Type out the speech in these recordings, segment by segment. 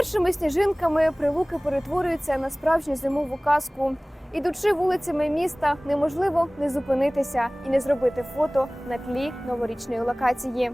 першими сніжинками прилуки перетворюються на справжню зимову казку. Ідучи вулицями міста, неможливо не зупинитися і не зробити фото на тлі новорічної локації.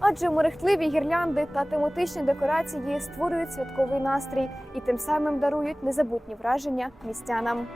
Адже мерехтливі гірлянди та тематичні декорації створюють святковий настрій і тим самим дарують незабутні враження містянам.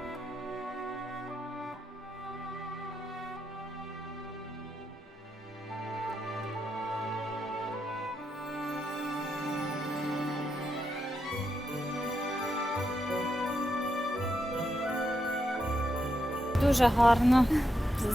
Дуже гарно.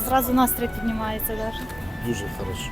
Зразу настрій піднімається навіть. Дуже хорошо.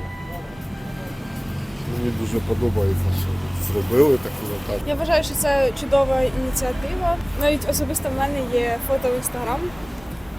Мені дуже подобається, що зробили таку локацію. Я вважаю, що це чудова ініціатива. Навіть особисто в мене є фото в інстаграм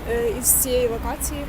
е, із цієї локації.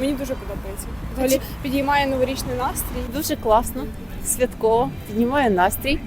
Мені дуже подобається. Взагалі підіймає новорічний настрій. Дуже класно, святково, піднімає настрій.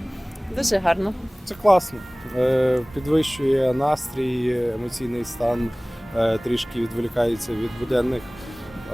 Дуже гарно. Це класно. Е, Підвищує настрій, емоційний стан, е, трішки відволікається від буденних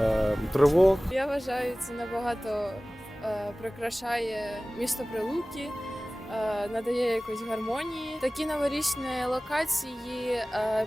е, тривог. Я вважаю, це набагато прикрашає місто Прилуки, надає якоїсь гармонії. Такі новорічні локації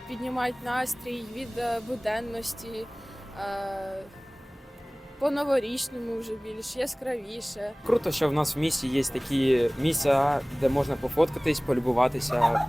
піднімають настрій від буденності. Е, по новорічному вже більш яскравіше. Круто, що в нас в місті є такі місця, де можна пофоткатись, полюбуватися.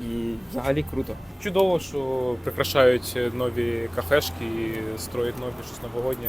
І взагалі круто. Чудово, що прикрашають нові кафешки, і строять нові щось новогоднє.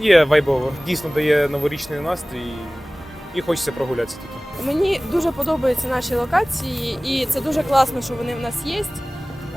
Є вайбово. Дійсно дає новорічний настрій і хочеться прогулятися тут. Мені дуже подобаються наші локації, і це дуже класно, що вони в нас є.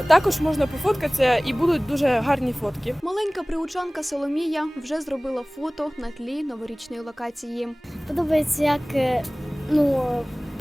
Також можна пофоткатися і будуть дуже гарні фотки. Маленька приучанка Соломія вже зробила фото на тлі новорічної локації. Подобається, як е, ну,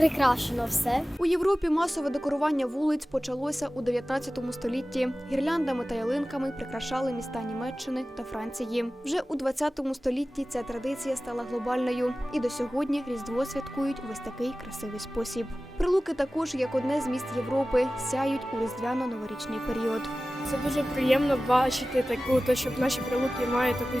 прикрашено все. У Європі масове декорування вулиць почалося у 19 столітті. Гірляндами та ялинками прикрашали міста Німеччини та Франції. Вже у 20 столітті ця традиція стала глобальною, і до сьогодні Різдво святкують в ось такий красивий спосіб. Прилуки також, як одне з міст Європи, сяють у різдвяно-новорічний період. Це дуже приємно бачити таку, то щоб наші прилуки мають таку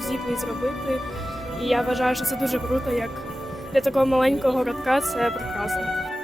здібність зробити. І я вважаю, що це дуже круто, як для такого маленького городка це прекрасно.